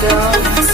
to